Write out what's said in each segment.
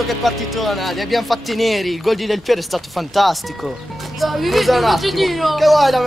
visto che partitona, li abbiamo fatti neri, il gol di Del Piero è stato fantastico. Dai, mi Scusa un attimo, che vuoi da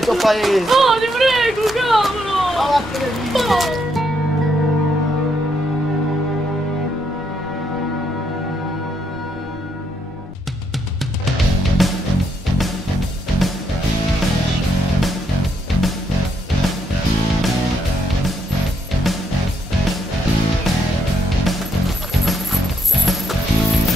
tuo paese? Oh, ti prego, cavolo!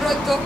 Pronto?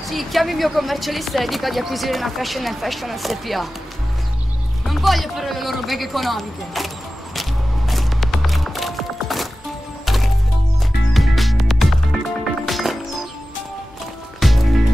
Sì, chiami il mio commercialista e dica di acquisire una Fashion and Fashion SPA. Non voglio fare le loro beghe economiche.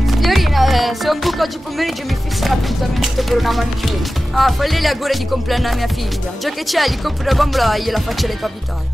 Signorina, eh, se ho un buco oggi pomeriggio mi un appuntamento per una manicure. Ah, falli le augure di compleanno a mia figlia. Già che c'è, gli compro una bambola e gliela faccio recapitare.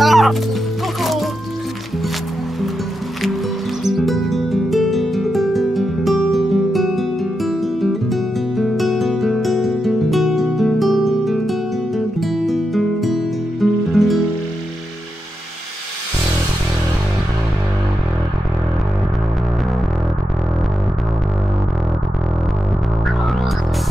Ah!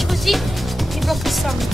Voce così ti va passando.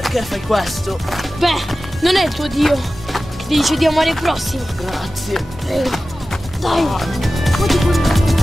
Perché fai questo? Beh, non è il tuo dio che ti dice di amare il prossimo. Grazie. Dai, pure.